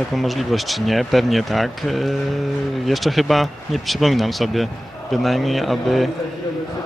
taką możliwość, czy nie? Pewnie tak. Yy, Jeszcze chyba nie przypominam sobie bynajmniej, aby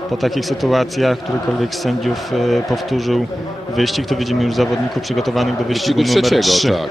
po takich sytuacjach którykolwiek z sędziów yy, powtórzył wyścig, to widzimy już zawodników przygotowanych do wyścigu, wyścigu numer trzeciego, 3. tak.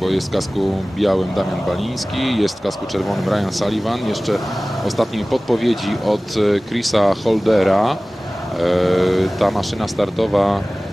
Bo jest w kasku białym Damian Baliński, jest w kasku czerwonym Ryan Sullivan. Jeszcze ostatnie podpowiedzi od e, Chrisa Holdera. E, Ta maszyna startowa e,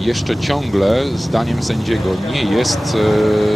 jeszcze ciągle, zdaniem sędziego, nie jest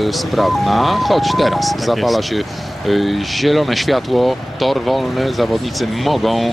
e, sprawna, choć teraz zapala się e, zielone światło, tor wolny, zawodnicy mogą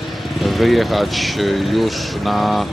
wyjechać e, już na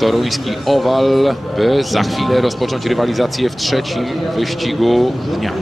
toruński owal, by za chwilę rozpocząć rywalizację w trzecim wyścigu dnia.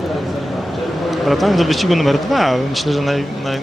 Wracając do wyścigu numer dwa, myślę, że naj, naj,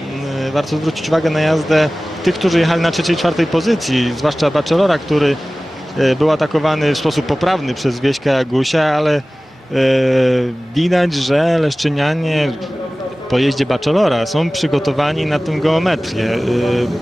warto zwrócić uwagę na jazdę tych, którzy jechali na trzeciej, czwartej pozycji, zwłaszcza Bachelora, który e, był atakowany w sposób poprawny przez Wieśka Jagusia, ale e, widać, że Leszczynianie po jeździe Bachelora są przygotowani na tę geometrię. E,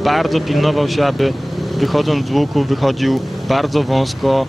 bardzo pilnował się, aby wychodząc z łuku wychodził bardzo wąsko,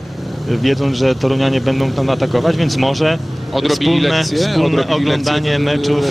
e, wiedząc, że Torunianie będą tam atakować, więc może Odrobili wspólne, lekcje, wspólne odrobili oglądanie lekcje meczów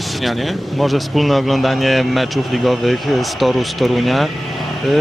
może wspólne oglądanie meczów ligowych z Toru, z Torunia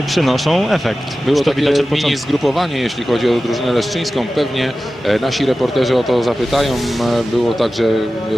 przynoszą efekt. Było Już to takie widać mini zgrupowanie, jeśli chodzi o drużynę leszczyńską. Pewnie e, nasi reporterzy o to zapytają. E, Było także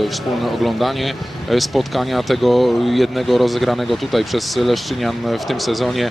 e, wspólne oglądanie spotkania tego jednego rozegranego tutaj przez Leszczynian w tym sezonie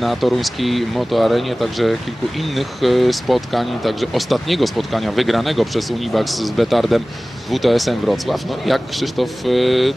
na toruńskiej motoarenie, także kilku innych spotkań, także ostatniego spotkania wygranego przez Unibax z Betardem WTS-em Wrocław. No jak Krzysztof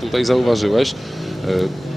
tutaj zauważyłeś,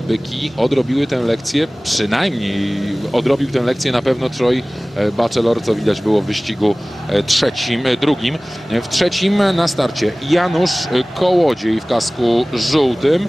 Byki odrobiły tę lekcję, przynajmniej odrobił tę lekcję na pewno Troy e, Bachelor, co widać było w wyścigu e, trzecim, e, drugim. W trzecim na starcie Janusz Kołodziej w kasku żółtym.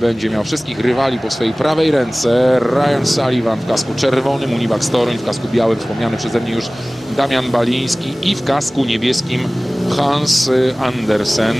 Będzie miał wszystkich rywali po swojej prawej ręce. Ryan Sullivan w kasku czerwonym, Univac Toruń w kasku białym, wspomniany przeze mnie już Damian Baliński i w kasku niebieskim Hans Andersen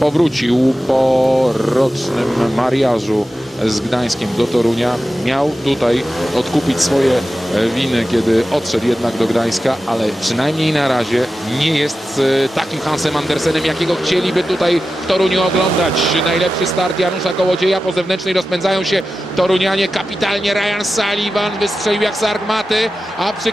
powrócił po rocznym mariażu z Gdańskiem do Torunia. Miał tutaj odkupić swoje e, winy, kiedy odszedł jednak do Gdańska, ale przynajmniej na razie nie jest e, takim Hansem Andersenem, jakiego chcieliby tutaj w Toruniu oglądać. Najlepszy start Janusza Kołodzieja po zewnętrznej rozpędzają się Torunianie kapitalnie. Ryan Sullivan wystrzelił jak z armaty, a przy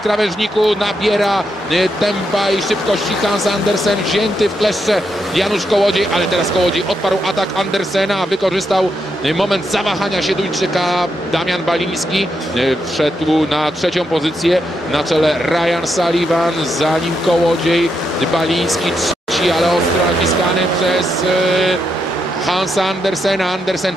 krawężniku nabiera e, tempa i szybkości Hans Andersen wzięty w kleszcze Janusz Kołodziej, ale teraz Kołodziej odparł atak Andersena, wykorzystał e, moment zawahania się Duńczyka Damian Baliński. E, Wszedł na trzecią pozycję na czele Ryan Sullivan, za nim Kołodziej, Baliński trzeci, ale ostro naciskany przez e, Hansa Andersena. Andersen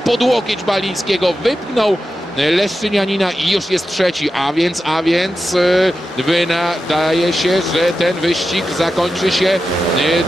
pod łokieć Balińskiego wypchnął Leszczynianina i już jest trzeci, a więc, a więc e, wydaje się, że ten wyścig zakończy się e,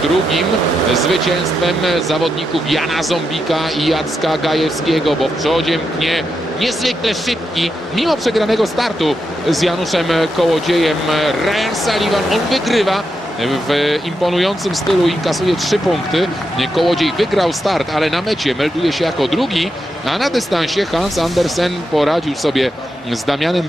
drugim zwycięstwem zawodników Jana Zombika i Jacka Gajewskiego, bo w przodzie mknie niezwykle szybki, mimo przegranego startu z Januszem Kołodziejem Ryan Sullivan, on wygrywa w imponującym stylu inkasuje trzy punkty. Kołodziej wygrał start, ale na mecie melduje się jako drugi, a na dystansie Hans Andersen poradził sobie z Damianem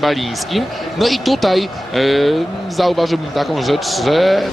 Balińskim. No i tutaj e, zauważyłbym taką rzecz, że mm,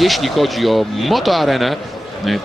jeśli chodzi o motoarenę,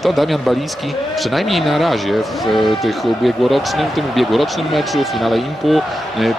to Damian Baliński przynajmniej na razie w e, tych ubiegłorocznym, tym ubiegłorocznym meczu, finale Impu, e,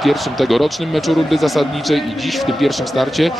pierwszym tegorocznym meczu rundy zasadniczej i dziś w tym pierwszym starcie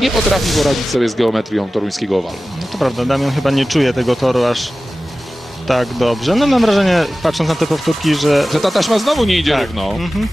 nie potrafi poradzić sobie z geometrią toruńskiego owalu. No to prawda, Damian chyba nie czuje tego toru aż tak dobrze. No mam wrażenie, patrząc na te powtórki, że Że ta taśma znowu nie idzie Tak. równo. Mhm.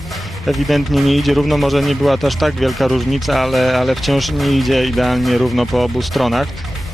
ewidentnie nie idzie równo. Może nie była to aż tak wielka różnica, ale, ale wciąż nie idzie idealnie równo po obu stronach.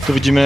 Tu widzimy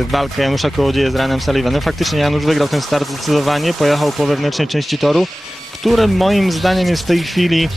e, walkę Janusza Kołodzieja z Ryanem Sullivanem. Faktycznie Janusz wygrał ten start zdecydowanie, pojechał po wewnętrznej części toru, który moim zdaniem jest w tej chwili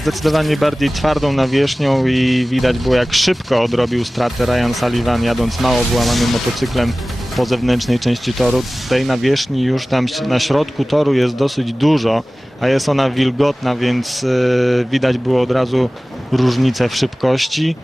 zdecydowanie bardziej twardą nawierzchnią i widać było jak szybko odrobił stratę Ryan Sullivan jadąc mało wyłamanym motocyklem po zewnętrznej części toru. Tej nawierzchni już tam na środku toru jest dosyć dużo, a jest ona wilgotna, więc e, widać było od razu różnicę w szybkości.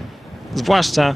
Zwłaszcza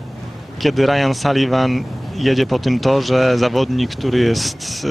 kiedy Ryan Sullivan jedzie po tym torze, zawodnik, który jest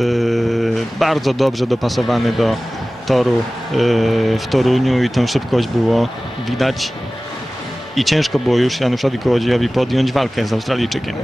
e, bardzo dobrze dopasowany do toru e, w Toruniu i tę szybkość było widać i ciężko było już Januszowi Kołodziejowi podjąć walkę z Australijczykiem.